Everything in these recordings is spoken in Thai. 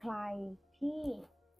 ใครที่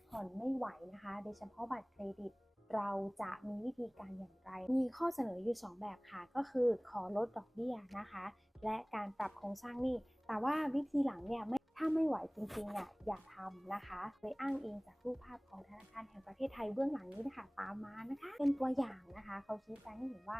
ผ่อนไม่ไหวนะคะ โดยเฉพาะบัตรเครดิต เราจะมีวิธีการอย่างไร มีข้อเสนออยู่ 2 แบบค่ะ ก็คือขอลดดอกเบี้ยนะคะ และการปรับโครงสร้างหนี้ แต่ว่าวิธีหลังเนี่ยไม่ถ้าไม่ไหวจริงๆอะอย่าทำนะคะเลยอ้างอิงจากรูปภาพของธนาคารแห่งประเทศไทยเบื้องหลังนี้นะคะตามมานะคะ เป็นตัวอย่างนะคะ เขาชี้แจงให้เห็นว่า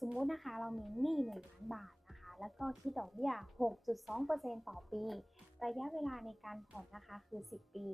สมมุตินะคะเรามีหนี้1ล้านบาทนะคะ แล้วก็คิดดอกเบี้ย 6.2%ต่อปี ระยะเวลาในการผ่อนนะคะคือ 10 ปี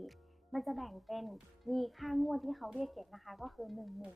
มันจะแบ่งเป็นมีค่างวดที่เขาเรียกเก็บนะคะก็คือ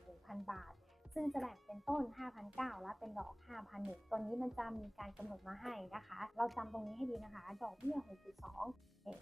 11,000 บาท ซึ่งจะแบ่งเป็นต้น 5,900 และเป็นดอก 5,001ตัวนี้มันจะมีการกำหนดมาให้นะคะ เราจำตรงนี้ให้ดีนะคะ ดอกเบี้ย 6.2เอ๊ะ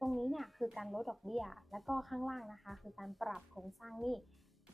ตรงนี้เนี่ยคือการลดดอกเบี้ย แล้วก็ข้างล่างนะคะ คือการปรับโครงสร้างหนี้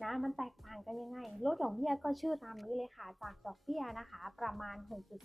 นะมันแตกต่างกันยังไงลดดอกเบี้ยก็ชื่อตามนี้เลยค่ะ จากดอกเบี้ยนะคะ ประมาณ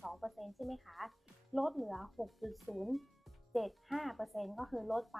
6.2%ใช่ไหมคะลดเหลือ 6.075%ก็คือลดไป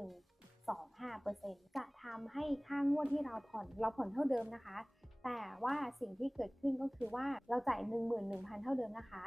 0.125%จะทำให้ค่างวดที่เราผ่อนเราผ่อนเท่าเดิมนะคะ แต่ว่าสิ่งที่เกิดขึ้นก็คือว่าเราจ่าย 11,000 เท่าเดิมนะคะ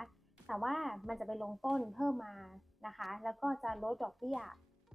แต่ว่ามันจะไปลงต้นเพิ่มมานะคะ แล้วก็จะลดดอกเบี้ย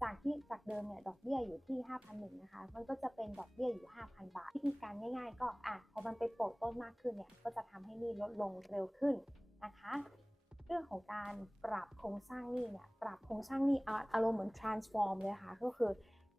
จากที่จากเดิมเนี่ยดอกเบี้ยอยู่ที่ 5,001นะคะ มันก็จะเป็นดอกเบี้ยอยู่ 5,000 บาท วิธีการง่ายๆ ก็อะพอมันไปโปะต้นมากขึ้นเนี่ย ก็จะทำให้หนี้ลดลงเร็วขึ้นนะคะ เรื่องของการปรับโครงสร้างหนี้เนี่ย ปรับโครงสร้างหนี้อะอารมณ์เหมือน transform เลยค่ะ ก็คือ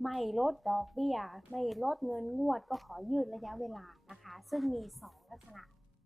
ไม่ลดดอกเบี้ย ไม่ลดเงินงวด ก็ขอยืดระยะเวลานะคะ ซึ่งมี 2 ลักษณะ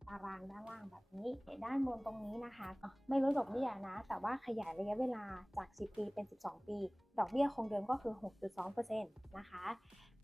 ตารางด้านล่างแบบนี้ ด้านบนตรงนี้นะคะ ก็ไม่ลดดอกเบี้ยนะ แต่ว่าขยายระยะเวลาจาก 10 ปีเป็น 12 ปี ดอกเบี้ยคงเดิมก็คือ 6.2%นะคะ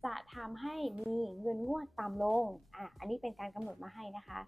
จะทำให้มีเงินงวดต่ำลง อะ อันนี้เป็นการกำหนดมาให้นะคะ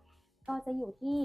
ก็จะอยู่ที่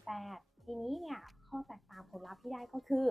9,800 ทีนี้เนี่ย ข้อแตกต่างผลลัพธ์ที่ได้ก็คือ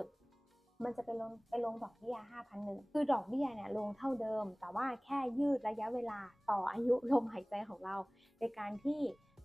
มันจะไปลงไปลงดอกเบี้ย5,001คือดอกเบี้ยเนี่ยลงเท่าเดิม แต่ว่าแค่ยืดระยะเวลาต่ออายุลมหายใจของเรา ในการที่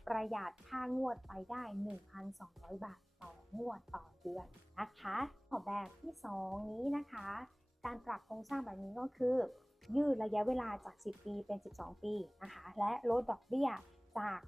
ประหยัดค่างวดไปได้ 1,200 บาทต่องวดต่อเดือนนะคะออแบบที่ 2 นี้นะคะ การปรับโครงสร้างแบบนี้ก็คือ ยืดระยะเวลาจาก 10 ปีเป็น 12 ปีนะคะและลดดอกเบี้ยจาก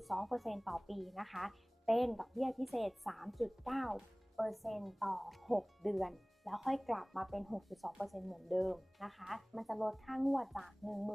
6.2%ต่อปีนะคะ เป็นดอกเบี้ยพิเศษ 3.9%ต่อ 6 เดือน แล้วค่อยกลับมาเป็น 6.2%เหมือนเดิมนะคะ มันจะลดค่างวดจาก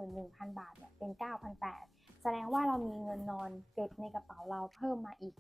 11,000 บาทเนี่ยเป็น 9,800 แสดงว่าเรามีเงินนอนเก็บในกระเป๋าเราเพิ่มมาอีก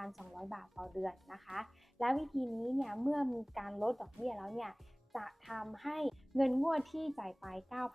1,200 บาทต่อเดือนนะคะ และวิธีนี้เนี่ยเมื่อมีการลดดอกเบี้ยแล้วเนี่ยจะทำให้เงินงวดที่จ่ายไป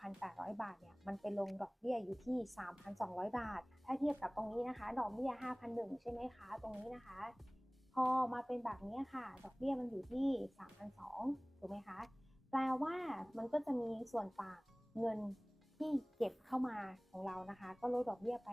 9,800 บาทเนี่ยมันไปลงดอกเบี้ยอยู่ที่ 3,200 บาท ถ้าเทียบกับตรงนี้นะคะ ดอกเบี้ย 5,001 ใช่ไหมคะ ตรงนี้นะคะ พอมาเป็นแบบนี้ค่ะ ดอกเบี้ยมันอยู่ที่ 3,200 ถูกไหมคะ แปลว่ามันก็จะมีส่วนต่างเงิน ที่เก็บเข้ามาของเรานะคะ ก็ลดดอกเบี้ยไป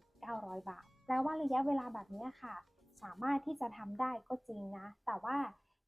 1,900 บาท แปลว่าระยะเวลาแบบนี้ค่ะ สามารถที่จะทำได้ก็จริงนะ แต่ว่า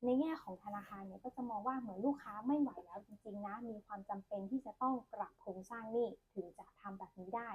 ในแง่ของธนาคารเนี่ยก็จะมองว่าเหมือนลูกค้าไม่ไหวแล้วจริงๆนะ มีความจำเป็นที่จะต้องปรับโครงสร้างนี้ถึงจะทำแบบนี้ได้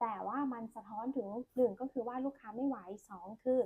แต่ว่ามันสะท้อนถึงหนึ่งก็คือว่าลูกค้าไม่ไหวสองคือ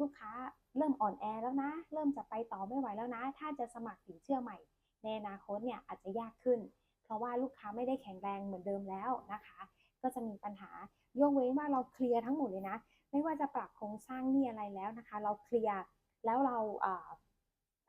ลูกค้าเริ่มอ่อนแอแล้วนะ เริ่มจะไปต่อไม่ไหวแล้วนะ ถ้าจะสมัครสินเชื่อใหม่ ในอนาคตเนี่ยอาจจะยากขึ้น ราะว่าลูกค้าไม่ได้แข็งแรงเหมือนเดิมแล้วนะคะ ก็จะมีปัญหายกเว้นว่าเราเคลียร์ทั้งหมดเลยนะ ไม่ว่าจะปรับโครงสร้างนี้อะไรแล้วนะคะ เราเคลียร์แล้วเรา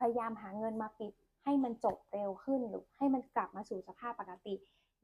พยายามหาเงินมาปิดให้มันจบเร็วขึ้นหรือให้มันกลับมาสู่สภาพปกติ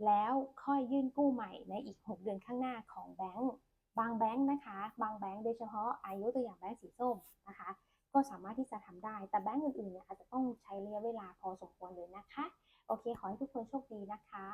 แล้วค่อยยื่นกู้ใหม่ในอีก 6 เดือนข้างหน้าของแบงก์บางแบงก์นะคะ บางแบงก์โดยเฉพาะอายุตัวอย่างแบงก์สีส้มนะคะ ก็สามารถที่จะทำได้แต่แบงก์อื่นๆเนี่ยอาจจะต้องใช้ระยะเวลาพอสมควรเลยนะคะ โอเค ขอให้ทุกคนโชคดีนะคะ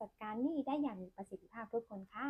จัดการหนี้ได้อย่างมีประสิทธิภาพทุกคนค่ะ